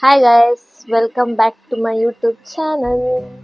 Hi guys, welcome back to my YouTube channel.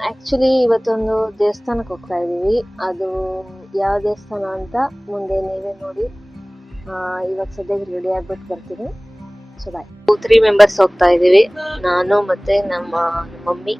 Actually ಇವತ್ತೊಂದು ದೇವಸ್ಥಾನಕ್ಕೆ ಹೋಗ್ತಾ ಇದ್ದೀವಿ ಅದು ಯಾವ ದೇವಸ್ಥಾನ ಅಂತ ಮುಂದೆ ನೀವೇ ನೋಡಿ ಆ, ಇವಾಗ ಸದ್ಯಕ್ಕೆ ರೆಡಿ ಆಗ್ಬಿಟ್ಟು ಬರ್ತೀನಿ. ಸೊ ಬಾಯ್ ತ್ರೀ ಮೆಂಬರ್ಸ್ ಹೋಗ್ತಾ ಇದ್ದೀವಿ. ನಾನು ಮತ್ತೆ ನಮ್ಮ ಮಮ್ಮಿ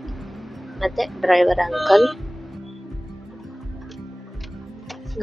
ಮತ್ತೆ ಡ್ರೈವರ್ ಅಂಕಲ್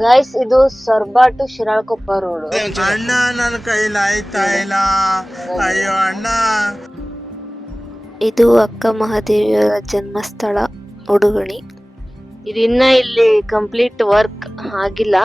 ಗೈಸ್ ಇದು ಸರ್ಬಾಟು ಶಿರಾಳ್ಕೊಪ್ಪ ರೋಡ್ ಅಣ್ಣ ನನ್ನ ಕೈಲಿ ಆಯ್ತಾ ಇಲ್ಲ. ಅಯ್ಯೋ ಅಣ್ಣ. ಇದು ಅಕ್ಕ ಮಹಾದೇವಿಯವರ ಜನ್ಮಸ್ಥಳ ಉಡುಗಣಿ. ಇದಿನ್ನ ಇನ್ನ ಇಲ್ಲಿ ಕಂಪ್ಲೀಟ್ ವರ್ಕ್ ಆಗಿಲ್ಲ.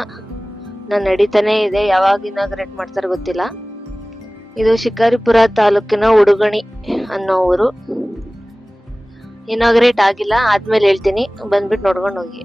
ನಾನು ನಡೀತಾನೆ ಇದೆ, ಯಾವಾಗ ಇನಾಗ್ರೇಟ್ ಮಾಡ್ತಾರೆ ಗೊತ್ತಿಲ್ಲ. ಇದು ಶಿಕಾರಿಪುರ ತಾಲೂಕಿನ ಉಡುಗಣಿ ಅನ್ನೋ ಊರು. ಇನಾಗ್ರೇಟ್ ಆಗಿಲ್ಲ, ಆದ್ಮೇಲೆ ಹೇಳ್ತೀನಿ, ಬಂದ್ಬಿಟ್ಟು ನೋಡ್ಕೊಂಡು ಹೋಗಿ.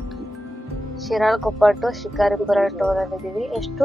ಶಿರಾಳಕೊಪ್ಪ ಟು ಶಿಕಾರಿಪುರ ಟೋಲ್ ಅಲ್ಲಿ ಇದೀವಿ. ಎಷ್ಟು?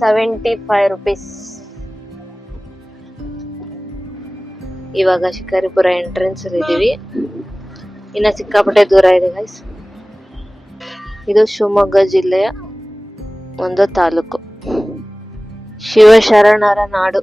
ಸೆವೆಂಟಿ ಫೈವ್ ರುಪೀಸ್ ಇವಾಗ ಶಿಕಾರಿಪುರ ಎಂಟ್ರೆನ್ಸ್ ಅಲ್ಲಿ ಇದೀವಿ. ಇನ್ನ ಸಿಕ್ಕಾಪಟ್ಟೆ ದೂರ ಇದೆ ಗೈಸ್ ಇದು ಶಿವಮೊಗ್ಗ ಜಿಲ್ಲೆಯ ಒಂದು ತಾಲೂಕು. ಶಿವಶರಣರ ನಾಡು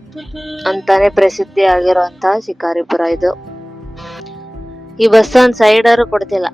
ಅಂತಾನೆ ಪ್ರಸಿದ್ಧಿ ಆಗಿರುವಂತಹ ಶಿಕಾರಿಪುರ ಇದು. ಈ ಬಸ್ ಒಂದ್ ಸೈಡರು ಕೊಡ್ತಿಲ್ಲ.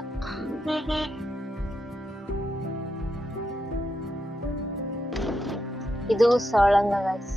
ಇದು ಸೋಳಂಗ ಗೈಸ್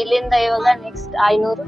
ಇಲ್ಲಿಂದ ಇವಾಗ ನೆಕ್ಸ್ಟ್ ಐನೂರು.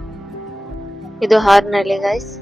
ಇದು ಹಾರ್ನಳ್ಳಿ ಗೈಸ್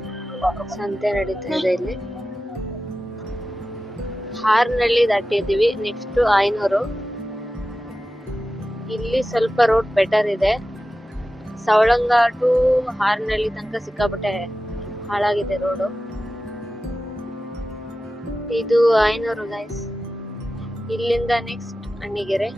ಸಂತೆ ನಡೀತಾ ಇದೆ ಇಲ್ಲಿ. ಹಾರ್ನಳ್ಳಿ ದಾಟಿದೀವಿ ನೆಕ್ಸ್ಟ್ ಐನೂರು ಇಲ್ಲಿ ಸ್ವಲ್ಪ ರೋಡ್ ಬೆಟರ್ ಇದೆ. ಸವಳಂಗ ಟು ಹಾರ್ನಳ್ಳಿ ತನಕ ಸಿಕ್ಕಾಪಟ್ಟೆ ಹಾಳಾಗಿದೆ ರೋಡು ಇದು ಐನೂರು ಗೈಸ್ ಇಲ್ಲಿಂದ ನೆಕ್ಸ್ಟ್ ಅಣ್ಣಿಗೆರೆ.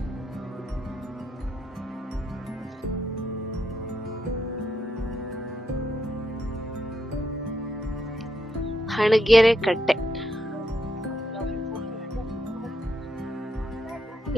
ಹಣಗೆರೆ ಕಟ್ಟೆ.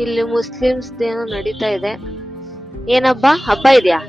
ಇಲ್ಲಿ ಮುಸ್ಲಿಮ್ಸ್ ಏನೋ ನಡೀತಾ ಇದೆ. ಏನಬ್ಬ? ಹಬ್ಬ ಇದೆಯಾ?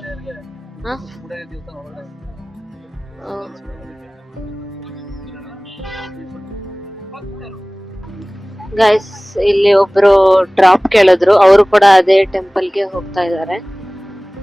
ಗೈಸ್ ಇಲ್ಲಿ ಒಬ್ರು ಡ್ರಾಪ್ ಕೇಳಿದ್ರು. ಅವರು ಕೂಡ ಅದೇ ಟೆಂಪಲ್ಗೆ ಹೋಗ್ತಾ ಇದ್ದಾರೆ.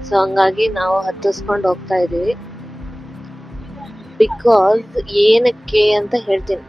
ಸೊ ಹಂಗಾಗಿ ನಾವು ಹತ್ತಿಸ್ಕೊಂಡು ಹೋಗ್ತಾ ಇದೀವಿ ಬಿಕಾಸ್ ಏನಕ್ಕೆ ಅಂತ ಹೇಳ್ತೀನಿ.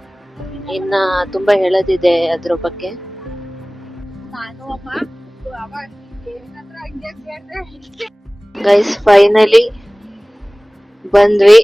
ಇನ್ನ ತುಂಬಾ ಹೇಳೋದಿದೆ ಅದ್ರ ಬಗ್ಗೆ. ಗೈಸ್ ಫೈನಲಿ ಬಂದ್ವಿ.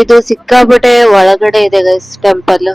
ಇದು ಸಿಕ್ಕಾಪಟ್ಟೆ ಒಳಗಡೆ ಇದೆ ಗೈಸ್ ಟೆಂಪಲ್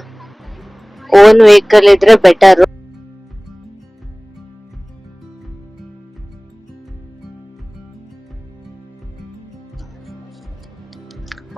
ಓನ್ ವೆಹಿಕಲ್ ಇದ್ರೆ ಬೆಟರ್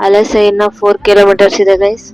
ಅಲಸೆ ಇನ್ನ ಫೋರ್ ಕಿಲೋಮೀಟರ್ಸ್ ಇದೆ ಗೈಸ್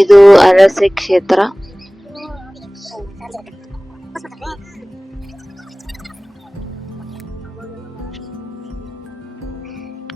ಇದು ಅಲಸೆ ಕ್ಷೇತ್ರ.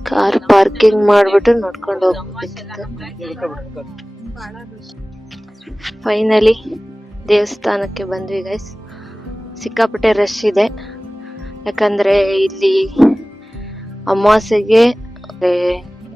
ಕಾರ್ ಪಾರ್ಕಿಂಗ್ ಮಾಡ್ಬಿಟ್ಟು ನೋಡ್ಕೊಂಡು ಹೋಗ್ಬೇಕಿತ್ತು ಫೈನಲಿ ದೇವಸ್ಥಾನಕ್ಕೆ ಬಂದ್ವಿ ಗೈಸ್ ಸಿಕ್ಕಾಪಟ್ಟೆ ರಶ್ ಇದೆ. ಯಾಕಂದ್ರೆ ಇಲ್ಲಿ ಅಮಾವಾಸ್ಯೆಗೆ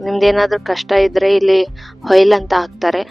ನಿಮ್ದೇನಾದ್ರೂ ಕಷ್ಟ ಇದ್ರೆ ಇಲ್ಲಿ ಹೊಯ್ಲ್ ಅಂತ ಹಾಕ್ತಾರೆ.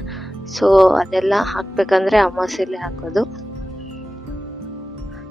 ಸೊ ಅದೆಲ್ಲ ಹಾಕ್ಬೇಕಂದ್ರೆ ಅಮಾವಾಸ್ಯೆಲೆ ಹಾಕೋದು.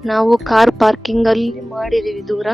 ನಾವು ಕಾರ್ ಪಾರ್ಕಿಂಗ್ ಅಲ್ಲಿ ಮಾಡಿದೀವಿ ದೂರ.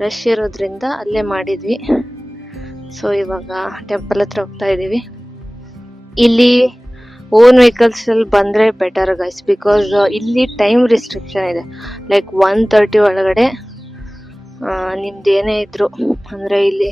ರಶ್ ಇರೋದ್ರಿಂದ ಅಲ್ಲೇ ಮಾಡಿದ್ವಿ. ಸೊ ಇವಾಗ ಟೆಂಪಲ್ ಹತ್ರ ಹೋಗ್ತಾ ಇದೀವಿ. ಇಲ್ಲಿ ಓನ್ ವೆಹಿಕಲ್ಸ್ ಅಲ್ಲಿ ಬಂದ್ರೆ ಬೆಟರ್ ಗೈಸ್ ಬಿಕಾಸ್ ಇಲ್ಲಿ ಟೈಮ್ ರಿಸ್ಟ್ರಿಕ್ಷನ್ ಇದೆ. ಲೈಕ್ ಒನ್ ತರ್ಟಿ ಒಳಗಡೆ ಆ, ನಿಮ್ದು ಏನೇ ಇದ್ರು ಅಂದ್ರೆ ಇಲ್ಲಿ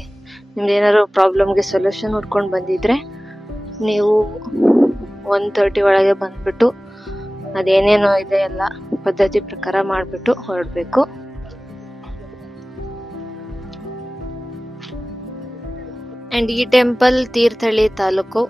ನಿಮ್ದು ಏನಾದ್ರು ಪ್ರಾಬ್ಲಮ್ಗೆ ಸೊಲ್ಯೂಷನ್ ಹುಡ್ಕೊಂಡು ಬಂದಿದ್ರೆ ನೀವು ಒನ್ ತರ್ಟಿ ಒಳಗೆ ಬಂದುಬಿಟ್ಟು ಅದೇನೇನೋ ಇದೆ ಎಲ್ಲ ಪದ್ಧತಿ ಪ್ರಕಾರ ಮಾಡಿಬಿಟ್ಟು ಹೊರಡಬೇಕು. ಅಂಡ್ ಈ ಟೆಂಪಲ್ ತೀರ್ಥಹಳ್ಳಿ ತಾಲೂಕು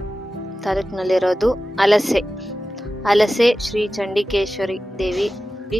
ತಾಲೂಕಿನಲ್ಲಿರೋದು ಅಲಸೆ. ಅಲಸೆ ಶ್ರೀ ಚಂಡಿಕೇಶ್ವರಿ ದೇವಿ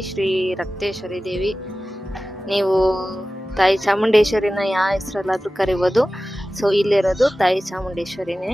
ಶ್ರೀ ರಕ್ತೇಶ್ವರಿ ದೇವಿ. ನೀವು ತಾಯಿ ಚಾಮುಂಡೇಶ್ವರಿನ ಯಾವ ಹೆಸರಲ್ಲಾದ್ರೂ ಕರಿಬೋದು. ಸೊ ಇಲ್ಲಿರೋದು ತಾಯಿ ಚಾಮುಂಡೇಶ್ವರಿನೇ.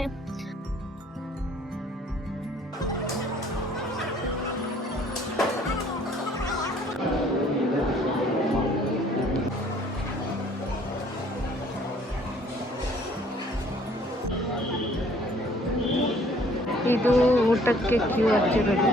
ಇದು ಊಟಕ್ಕೆ ಕ್ಯೂ ಹಚ್ಚಿರೋದು.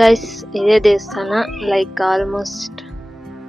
ಗೈಸ್ ಇದೇ ದೇವಸ್ಥಾನ ಲೈಕ್ ಆಲ್ಮೋಸ್ಟ್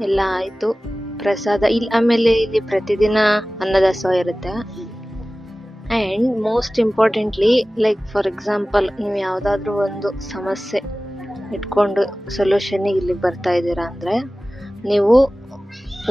ಎಲ್ಲ ಆಯಿತು. ಪ್ರಸಾದ ಇಲ್ಲಿ ಆಮೇಲೆ ಇಲ್ಲಿ ಪ್ರತಿದಿನ ಅನ್ನದಾಸೋಹ ಇರುತ್ತೆ. And most importantly like for example ನೀವು ಯಾವುದಾದ್ರೂ ಒಂದು ಸಮಸ್ಯೆ ಇಟ್ಕೊಂಡು ಸೊಲ್ಯೂಷನ್ನಿಗೆ ಇಲ್ಲಿಗೆ ಬರ್ತಾ ಇದ್ದೀರಾ ಅಂದರೆ, ನೀವು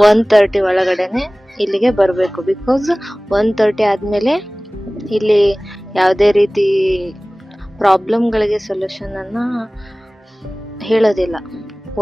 ಒನ್ ತರ್ಟಿ ಒಳಗಡೆನೆ ಇಲ್ಲಿಗೆ ಬರಬೇಕು. ಬಿಕಾಸ್ ಒನ್ ತರ್ಟಿ ಆದಮೇಲೆ ಇಲ್ಲಿ ಯಾವುದೇ ರೀತಿ ಪ್ರಾಬ್ಲಮ್ಗಳಿಗೆ ಸೊಲ್ಯೂಷನನ್ನು ಹೇಳೋದಿಲ್ಲ.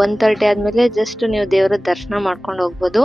ಒನ್ ತರ್ಟಿ ಆದಮೇಲೆ ಜಸ್ಟ್ ನೀವು ದೇವರ ದರ್ಶನ ಮಾಡ್ಕೊಂಡು ಹೋಗ್ಬೋದು.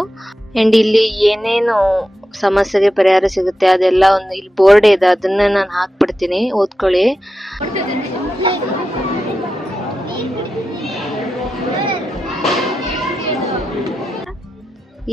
ಆ್ಯಂಡ್ ಇಲ್ಲಿ ಏನೇನು ಸಮಸ್ಯೆಗೆ ಪರಿಹಾರ ಸಿಗುತ್ತೆ, ಅದೆಲ್ಲ ಒಂದು ಇಲ್ಲಿ ಬೋರ್ಡ್ ಇದೆ, ಅದನ್ನ ನಾನು ಹಾಕ್ಬಿಡ್ತೀನಿ, ಓದ್ಕೊಳ್ಳಿ.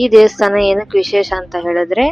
ಈ ದೇವಸ್ಥಾನ ಏನಕ್ಕೆ ವಿಶೇಷ ಅಂತ ಹೇಳಿದ್ರೆ,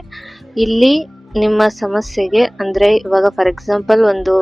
ಇಲ್ಲಿ ನಿಮ್ಮ ಸಮಸ್ಯೆಗೆ ಅಂದ್ರೆ ಇವಾಗ ಫಾರ್ ಎಕ್ಸಾಂಪಲ್ ಒಂದು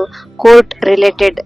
ಕೋರ್ಟ್ ರಿಲೇಟೆಡ್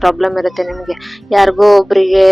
ಪ್ರಾಬ್ಲಮ್ ಇರುತ್ತೆ ನಿಮಗೆ. ಯಾರಿಗೋ ಒಬ್ರಿಗೆ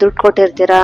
ದುಡ್ಡು ಕೊಟ್ಟಿರ್ತೀರಾ,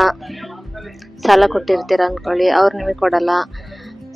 ಸಾಲ ಕೊಟ್ಟಿರ್ತೀರಾ ಅನ್ಕೊಳ್ಳಿ, ಅವ್ರು ನಿಮಗೆ ಕೊಡಲ್ಲ.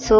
ಸೊ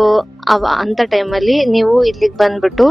ಅವ ಅಂಥ ಟೈಮಲ್ಲಿ ನೀವು ಇಲ್ಲಿಗೆ ಬಂದ್ಬಿಟ್ಟು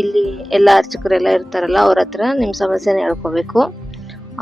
ಇಲ್ಲಿ ಎಲ್ಲ ಅರ್ಚಕರೆಲ್ಲ ಇರ್ತಾರಲ್ಲ ಅವ್ರ ಹತ್ರ ನಿಮ್ಮ ಸಮಸ್ಯೆನ ಹೇಳ್ಕೋಬೇಕು.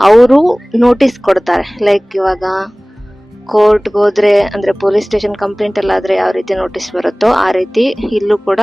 ಅವರು ನೋಟಿಸ್ ಕೊಡ್ತಾರೆ ಲೈಕ್ ಇವಾಗ ಕೋರ್ಟ್ಗೆ ಹೋದ್ರೆ, ಅಂದರೆ ಪೊಲೀಸ್ ಸ್ಟೇಷನ್ ಕಂಪ್ಲೇಂಟ್ ಎಲ್ಲ ಆದರೆ ಯಾವ ರೀತಿ ನೋಟಿಸ್ ಬರುತ್ತೋ ಆ ರೀತಿ ಇಲ್ಲೂ ಕೂಡ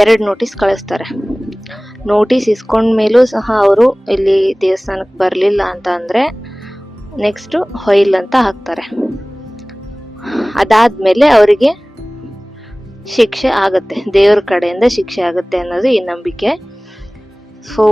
ಎರಡು ನೋಟಿಸ್ ಕಳಿಸ್ತಾರೆ. ನೋಟಿಸ್ ಇಸ್ಕೊಂಡ ಮೇಲೂ ಸಹ ಅವರು ಇಲ್ಲಿ ದೇವಸ್ಥಾನಕ್ಕೆ ಬರಲಿಲ್ಲ ಅಂತ ಅಂದರೆ ನೆಕ್ಸ್ಟು ಹೊಯ್ಲ್ ಅಂತ ಹಾಕ್ತಾರೆ. ಅದಾದಮೇಲೆ ಅವರಿಗೆ ಶಿಕ್ಷೆ ಆಗುತ್ತೆ, ದೇವ್ರ ಕಡೆಯಿಂದ ಶಿಕ್ಷೆ ಆಗುತ್ತೆ ಅನ್ನೋದು ಈ ನಂಬಿಕೆ. ಸೊ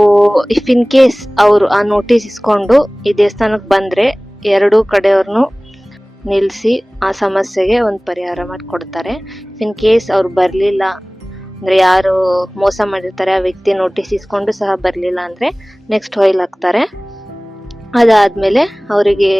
ಇಫ್ ಇನ್ ಕೇಸ್ ಅವರು ಆ ನೋಟಿಸ್ ಇಸ್ಕೊಂಡು ಈ ದೇವಸ್ಥಾನಕ್ಕೆ ಬಂದರೆ ಎರಡೂ ಕಡೆಯವ್ರನ್ನೂ ನಿಲ್ಲಿಸಿ ಆ ಸಮಸ್ಯೆಗೆ ಒಂದು ಪರಿಹಾರ ಮಾಡಿಕೊಡ್ತಾರೆ. ಇನ್ ಕೇಸ್ ಅವ್ರು ಬರಲಿಲ್ಲ ಅಂದರೆ ಯಾರು ಮೋಸ ಮಾಡಿರ್ತಾರೆ, ಆ ವ್ಯಕ್ತಿ ನೋಟಿಸ್ ಇಸ್ಕೊಂಡು ಸಹ ಬರಲಿಲ್ಲ ಅಂದರೆ ನೆಕ್ಸ್ಟ್ ಹೊಯ್ಲ್ ಹಾಕ್ತಾರೆ. ಅದಾದಮೇಲೆ ಅವರಿಗೆ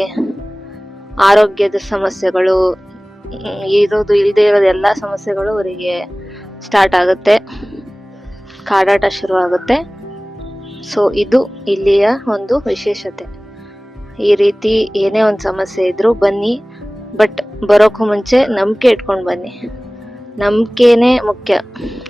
ಆರೋಗ್ಯದ ಸಮಸ್ಯೆಗಳು, ಇರೋದು ಇಲ್ಲದೆ ಇರೋದು ಎಲ್ಲ ಸಮಸ್ಯೆಗಳು ಅವರಿಗೆ ಸ್ಟಾರ್ಟ್ ಆಗುತ್ತೆ. ಕಾಡಾಟ ಶುರು ಆಗುತ್ತೆ. ಸೊ ಇದು ಇಲ್ಲಿಯ ಒಂದು ವಿಶೇಷತೆ. ಈ ರೀತಿ ಏನೇ ಒಂದು ಸಮಸ್ಯೆ ಇದ್ರೂ ಬನ್ನಿ ಬಟ್ ಬರೋಕ್ಕೂ ಮುಂಚೆ ನಂಬಿಕೆ ಇಟ್ಕೊಂಡು ಬನ್ನಿ. ನಂಬಿಕೆನೇ ಮುಖ್ಯ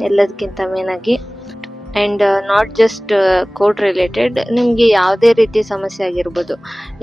ಎಲ್ಲದಕ್ಕಿಂತ ಮೇನಾಗಿ and not just court related ನಿಮಗೆ ಯಾವುದೇ ರೀತಿ ಸಮಸ್ಯೆ ಆಗಿರ್ಬೋದು,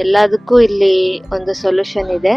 ಎಲ್ಲದಕ್ಕೂ ಇಲ್ಲಿ ಒಂದು ಸೊಲ್ಯೂಷನ್ ಇದೆ.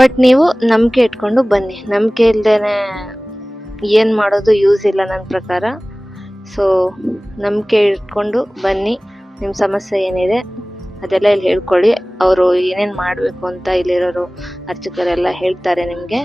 ಬಟ್ ನೀವು ನಂಬಿಕೆ ಇಟ್ಕೊಂಡು ಬನ್ನಿ. ನಂಬಿಕೆ ಇಲ್ದೇನೆ ಏನು ಮಾಡೋದು ಯೂಸ್ ಇಲ್ಲ ನನ್ನ ಪ್ರಕಾರ. ಸೊ ನಂಬಿಕೆ ಇಟ್ಕೊಂಡು ಬನ್ನಿ. ನಿಮ್ಮ ಸಮಸ್ಯೆ ಏನಿದೆ, ಅದೆಲ್ಲ ಇಲ್ಲಿ ಹೇಳ್ಕೊಳ್ಳಿ. ಅವರು ಏನೇನು ಮಾಡಬೇಕು ಅಂತ ಇಲ್ಲಿರೋರು ಅರ್ಚಕರೆಲ್ಲ ಹೇಳ್ತಾರೆ ನಿಮಗೆ.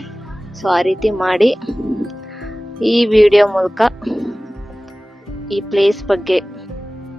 ಸೊ, ಆ ರೀತಿ ಮಾಡಿ ಈ ವಿಡಿಯೋ ಮೂಲಕ ಈ ಪ್ಲೇಸ್ ಬಗ್ಗೆ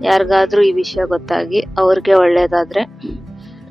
ಯಾರಿಗಾದ್ರೂ ಈ ವಿಷಯ ಗೊತ್ತಾಗಿ ಅವ್ರಿಗೆ ಒಳ್ಳೇದಾದ್ರೆ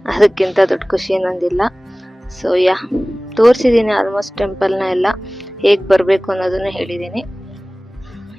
ಅದಕ್ಕಿಂತ ದೊಡ್ಡ ಖುಷಿ ನಂದಿಲ್ಲ ಸೊ ಯಾ ತೋರಿಸಿದ್ದೀನಿ ಆಲ್ಮೋಸ್ಟ್ ಟೆಂಪಲ್ನ ಎಲ್ಲ ಹೇಗೆ ಬರಬೇಕು ಅನ್ನೋದನ್ನು ಹೇಳಿದ್ದೀನಿ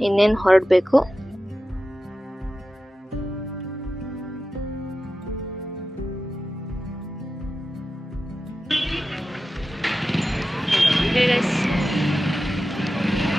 ಇನ್ನೇನು ಹೊರಡಬೇಕು?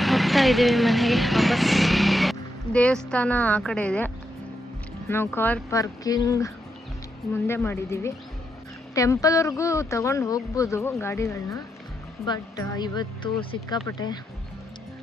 ಹೋಗ್ತಾ ಇದ್ದೀವಿ ಮನೆಗೆ ವಾಪಸ್. ದೇವಸ್ಥಾನ ಆ ಕಡೆ ಇದೆ. ನಾವು ಕಾರ್ ಪಾರ್ಕಿಂಗ್ ಮುಂದೆ ಮಾಡಿದ್ದೀವಿ. ಟೆಂಪಲ್ವರೆಗೂ ತಗೊಂಡು ಹೋಗ್ಬೋದು ಗಾಡಿಗಳನ್ನ ಬಟ್ ಇವತ್ತು ಸಿಕ್ಕಾಪಟ್ಟೆ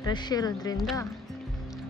ರಶ್ ಇರೋದ್ರಿಂದ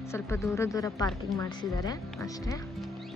ಸ್ವಲ್ಪ ದೂರ ದೂರ ಪಾರ್ಕಿಂಗ್ ಮಾಡಿಸಿದ್ದಾರೆ ಅಷ್ಟೇ.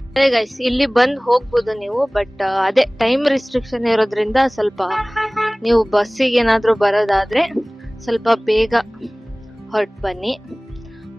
ಅದೇ ಗೈಸ್ ಇಲ್ಲಿ ಬಂದು ಹೋಗ್ಬೋದು ನೀವು, ಬಟ್ ಅದೇ ಟೈಮ್ ರಿಸ್ಟ್ರಿಕ್ಷನ್ ಇರೋದ್ರಿಂದ ಸ್ವಲ್ಪ ನೀವು ಬಸ್ಸಿಗೆ ಏನಾದರೂ ಬರೋದಾದ್ರೆ ಸ್ವಲ್ಪ ಬೇಗ ಹೊರಟು ಬನ್ನಿ.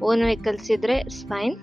Own vehicles it's fine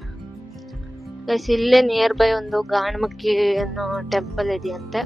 guys ಇಲ್ಲೇ ನಿಯರ್ ಬೈ ಒಂದು ಗಾಣಮಕ್ಕಿ ಅನ್ನೋ ಟೆಂಪಲ್ ಇದೆಯಂತೆ.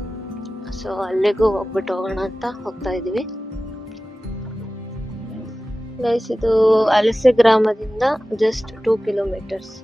ಸೊ ಅಲ್ಲಿಗೂ ಹೋಗ್ಬಿಟ್ಟು ಹೋಗೋಣ ಅಂತ ಹೋಗ್ತಾ ಇದೀವಿ ಪ್ಲಸ್ ಇದು ಅಲಸೆ ಗ್ರಾಮದಿಂದ just two kilometers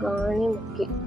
Ganimakki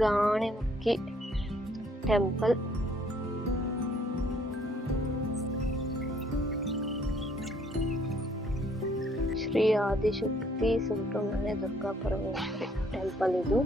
Ganimakki temple Shri Adishakti Subrahmanya Durga Parameshwari temple ಇದು.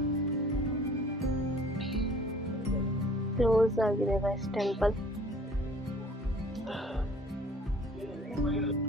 ಕ್ಲೋಸ್ ಆಗಿದೆ ಗೈಸ್ ಟೆಂಪಲ್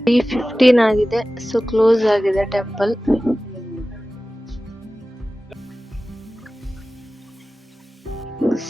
ತ್ರೀ ಫಿಫ್ಟೀನ್ ಆಗಿದೆ ಸೊ ಕ್ಲೋಸ್ ಆಗಿದೆ ಟೆಂಪಲ್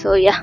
ಸೊ ಯಾ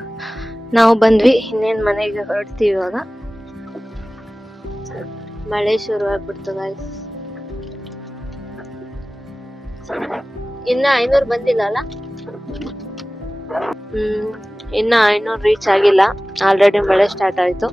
ನಾವು ಬಂದ್ವಿ, ಇನ್ನೇನ್ ಮನೆಗೆ ಹೊರಡ್ತೀವಿ ಇವಾಗ. ಮಳೆ ಶುರು ಆಗ್ಬಿಡ್ತು ಗಾಯ್ಸ್ ಇನ್ನ ಐನೂರು ಬಂದಿಲ್ಲ ಅಲ್ಲ? ಹ್ಮ್, ಇನ್ನ ಐನೂರು ರೀಚ್ ಆಗಿಲ್ಲ. ಆಲ್ರೆಡಿ ಮಳೆ ಸ್ಟಾರ್ಟ್ ಆಯ್ತು.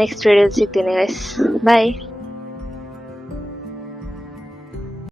ನೆಕ್ಸ್ಟ್ ವಿಡಿಯೋ ಸಿಗ್ತೀನಿ ಗಾಯ್ಸ್ ಬಾಯ್